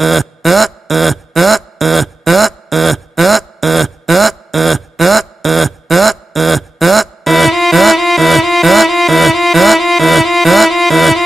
Ô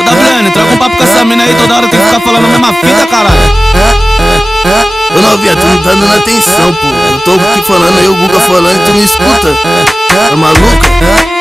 WN, troca um papo com essa mina aí, toda hora tem que ficar falando a mesma fita, caralho. Ô novinha, tu não tá dando atenção, pô. Eu tô aqui falando aí, o Guga falando e tu não escuta. Tá maluca?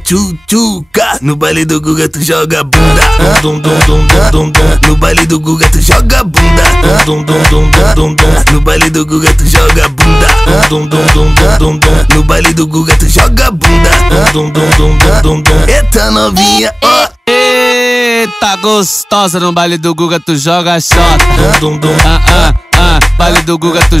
Tchutchuca No baile do Guga tu joga bunda dum dum dum dum dum dum No baile do Guga tu joga bunda dum dum dum dum dum dum No baile do Guga tu joga bunda dum dum dum dum dum dum No baile do Guga tu joga bunda dum dum dum dum dum dum Eita novinha, ó Eita, gostosa no baile do Guga, tu joga xota. dum dum Ah, ah, ah, baile do Guga, tu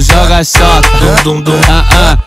joga xota. dum dum Ah, ah, ah,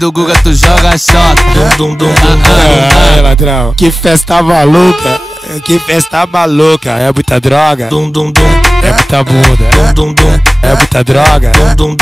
do Guga, tu joga xota. dum dum É, é, ladrão. Que festa maluca. Que festa maluca. É muita droga. dum dum dum É muita bunda. dum dum É muita droga. dum dum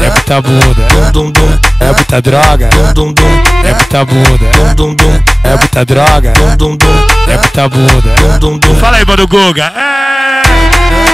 É muita bunda. dum dum É muita droga. dum dum É muita bunda. dum dum É muita droga. dum dum É muita bunda. dum dum Fala aí, mano Guga. É.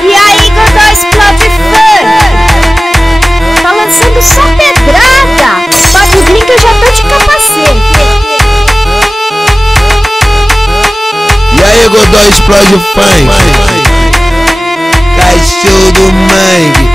E aí, Godó Explode Godó explode o funk. Cachorro do mangue.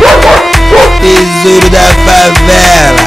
Tesouro da favela.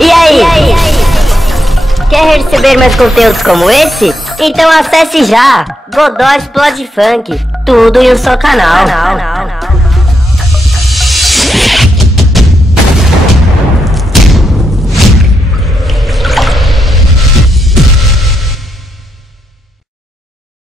E aí? Quer receber mais conteúdos como esse? Então acesse já Godó Explode Funk. Tudo em um só canal.